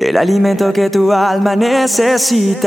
el alimento que tu alma necesita,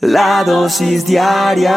la dosis diaria.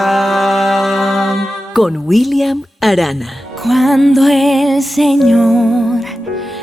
Con William Arana. Cuando el Señor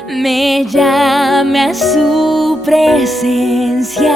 me llame a su presencia,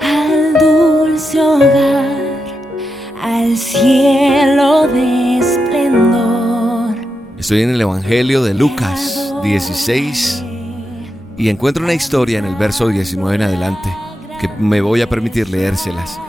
al dulce hogar, al cielo de esplendor. Estoy en el Evangelio de Lucas 16 y encuentro una historia en el verso 19 en adelante que me voy a permitir leérselas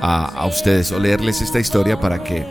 a, ustedes o leerles esta historia para que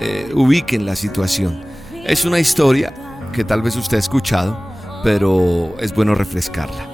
eh, ubiquen la situación. Es una historia que tal vez usted ha escuchado, pero es bueno refrescarla.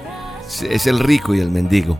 Es el rico y el mendigo.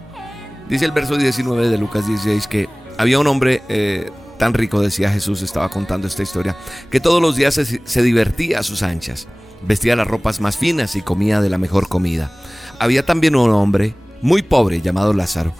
Dice el verso 19 de Lucas 16 que había un hombre eh, tan rico, decía Jesús, estaba contando esta historia, que todos los días se divertía a sus anchas vestía las ropas más finas y comía de la mejor comida. Había también un hombre muy pobre llamado Lázaro,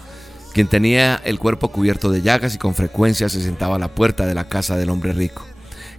quien tenía el cuerpo cubierto de llagas y con frecuencia se sentaba a la puerta de la casa del hombre rico.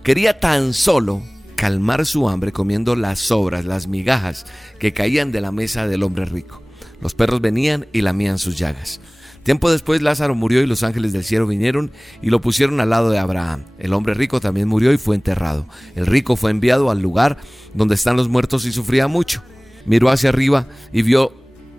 Quería tan solo calmar su hambre comiendo las sobras, las migajas que caían de la mesa del hombre rico. Los perros venían y lamían sus llagas. Tiempo después Lázaro murió y los ángeles del cielo vinieron y lo pusieron al lado de Abraham. El hombre rico también murió y fue enterrado. El rico fue enviado al lugar donde están los muertos y sufría mucho. Miró hacia arriba y vio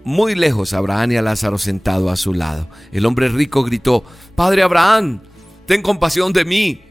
muy lejos a Abraham y a Lázaro sentado a su lado. El hombre rico gritó, Padre Abraham, ten compasión de mí.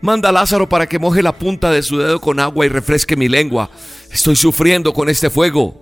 Manda a Lázaro para que moje la punta de su dedo con agua y refresque mi lengua. Estoy sufriendo con este fuego.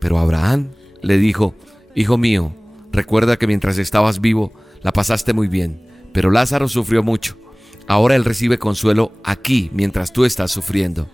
Pero Abraham le dijo, Hijo mío, Recuerda que mientras estabas vivo la pasaste muy bien, pero Lázaro sufrió mucho. Ahora él recibe consuelo aquí mientras tú estás sufriendo.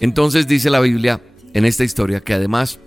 Entonces dice la Biblia en esta historia que además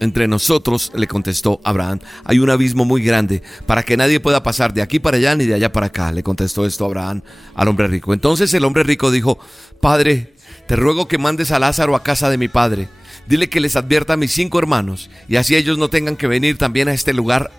entre nosotros, le contestó Abraham, hay un abismo muy grande para que nadie pueda pasar de aquí para allá ni de allá para acá, le contestó esto Abraham al hombre rico. Entonces el hombre rico dijo, Padre, te ruego que mandes a Lázaro a casa de mi padre Dile que les advierta a mis cinco hermanos y así ellos no tengan que venir también a este lugar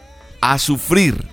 a sufrir.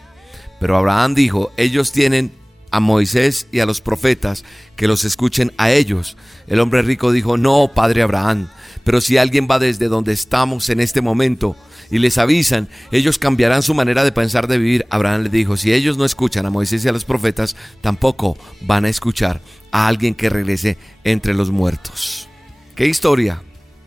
Pero Abraham dijo, ellos tienen a Moisés y a los profetas, que los escuchen a ellos. El hombre rico dijo, no, padre Abraham, pero si alguien va desde donde estamos en este momento y les avisan, ellos cambiarán su manera de pensar de vivir. Abraham le dijo, si ellos no escuchan a Moisés y a los profetas, tampoco van a escuchar a alguien que regrese entre los muertos. ¿Qué historia?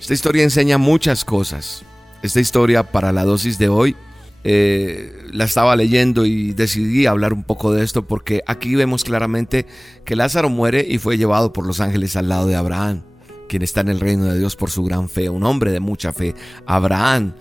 Esta historia enseña muchas cosas. Esta historia para la dosis de hoy eh, la estaba leyendo y decidí hablar un poco de esto porque aquí vemos claramente que Lázaro muere y fue llevado por los ángeles al lado de Abraham, quien está en el reino de Dios por su gran fe, un hombre de mucha fe. Abraham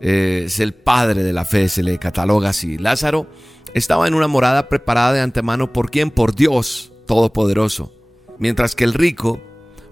eh, es el padre de la fe, se le cataloga así. Lázaro estaba en una morada preparada de antemano por quién? Por Dios Todopoderoso. Mientras que el rico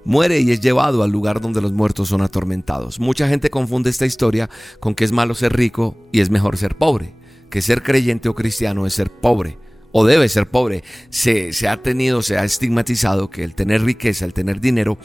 muere y es llevado al lugar donde los muertos son atormentados. Mucha gente confunde esta historia con que es malo ser rico y es mejor ser pobre, que ser creyente o cristiano es ser pobre o debe ser pobre. Se, ha tenido, se ha estigmatizado que el tener riqueza, el tener dinero,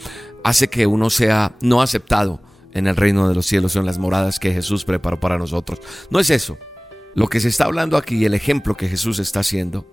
hace que uno sea no aceptado en el reino de los cielos o en las moradas que Jesús preparó para nosotros. No es eso. Lo que se está hablando aquí, el ejemplo que Jesús está haciendo,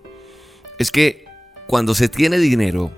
es que cuando se tiene dinero,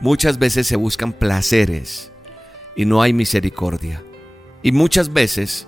Muchas veces se buscan placeres y no hay misericordia. Y muchas veces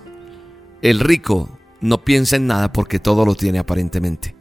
el rico no piensa en nada porque todo lo tiene aparentemente.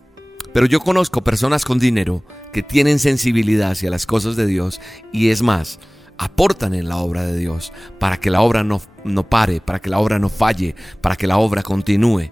Pero yo conozco personas con dinero que tienen sensibilidad hacia las cosas de Dios y es más, aportan en la obra de Dios para que la obra no, no pare, para que la obra no falle, para que la obra continúe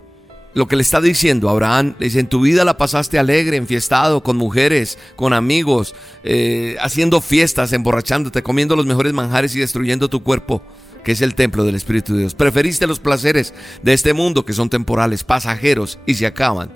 lo que le está diciendo Abraham, le dice, en tu vida la pasaste alegre, enfiestado, con mujeres, con amigos, eh, haciendo fiestas, emborrachándote, comiendo los mejores manjares y destruyendo tu cuerpo, que es el templo del Espíritu de Dios. Preferiste los placeres de este mundo, que son temporales, pasajeros y se acaban.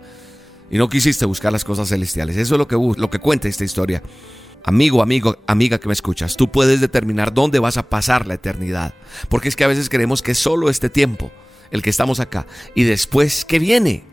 Y no quisiste buscar las cosas celestiales. Eso es lo que, lo que cuenta esta historia. Amigo, amigo, amiga que me escuchas, tú puedes determinar dónde vas a pasar la eternidad. Porque es que a veces creemos que solo este tiempo el que estamos acá. Y después, ¿qué viene?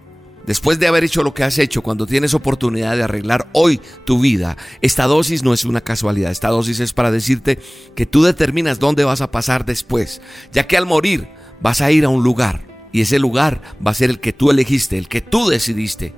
Después de haber hecho lo que has hecho, cuando tienes oportunidad de arreglar hoy tu vida, esta dosis no es una casualidad, esta dosis es para decirte que tú determinas dónde vas a pasar después, ya que al morir vas a ir a un lugar y ese lugar va a ser el que tú elegiste, el que tú decidiste.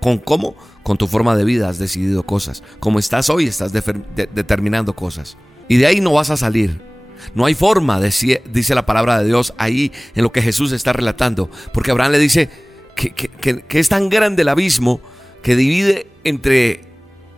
¿Con cómo? Con tu forma de vida has decidido cosas. Como estás hoy, estás determinando cosas. Y de ahí no vas a salir No hay forma, dice la palabra de Dios ahí en lo que Jesús está relatando. Porque Abraham le dice que, que es tan grande el abismo que divide entre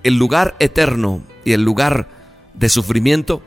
el lugar eterno y el lugar de sufrimiento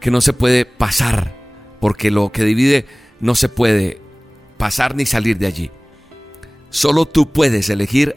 que no se puede pasar. Porque lo que divide no se puede pasar ni salir de allí. Solo tú puedes elegir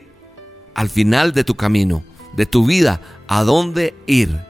al final de tu camino, de tu vida, a dónde ir.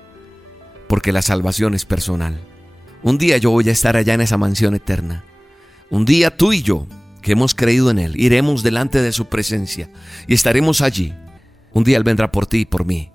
Porque la salvación es personal. Un día yo voy a estar allá en esa mansión eterna. Un día tú y yo, que hemos creído en Él, iremos delante de su presencia y estaremos allí. Un día Él vendrá por ti y por mí.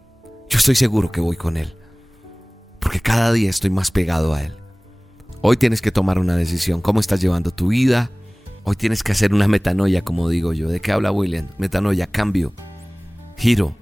Yo estoy seguro que voy con Él. Porque cada día estoy más pegado a Él. Hoy tienes que tomar una decisión. ¿Cómo estás llevando tu vida? Hoy tienes que hacer una metanoia, como digo yo. ¿De qué habla William? Metanoia, cambio, giro.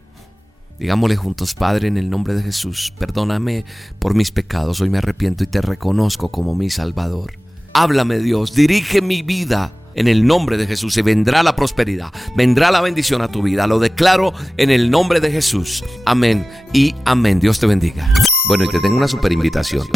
Digámosle juntos, Padre, en el nombre de Jesús, perdóname por mis pecados. Hoy me arrepiento y te reconozco como mi Salvador. Háblame Dios, dirige mi vida en el nombre de Jesús y vendrá la prosperidad, vendrá la bendición a tu vida. Lo declaro en el nombre de Jesús. Amén y amén. Dios te bendiga. Bueno, y te tengo una super invitación.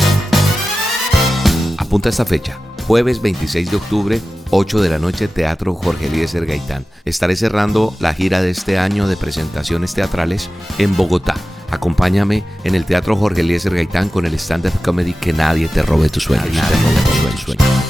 Apunta esta fecha, jueves 26 de octubre 8 de la noche, Teatro Jorge Eliezer Gaitán. Estaré cerrando la gira de este año de presentaciones teatrales en Bogotá. Acompáñame en el Teatro Jorge Eliezer Gaitán con el stand-up comedy Que nadie te robe tus sueños.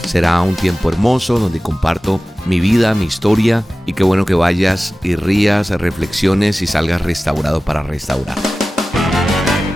Será un tiempo hermoso donde comparto mi vida, mi historia y qué bueno que vayas y rías, reflexiones y salgas restaurado para restaurar.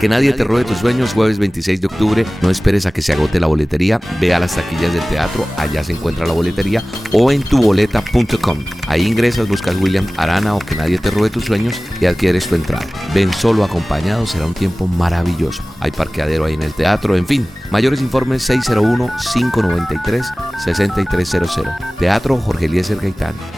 Que nadie te robe tus sueños, jueves 26 de octubre. No esperes a que se agote la boletería. Ve a las taquillas del teatro, allá se encuentra la boletería o en tuboleta.com. Ahí ingresas, buscas William Arana o que nadie te robe tus sueños y adquieres tu entrada. Ven solo acompañado, será un tiempo maravilloso. Hay parqueadero ahí en el teatro, en fin. Mayores informes 601-593-6300. Teatro Jorge Eliezer Gaitán,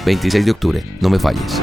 26 de octubre. No me falles.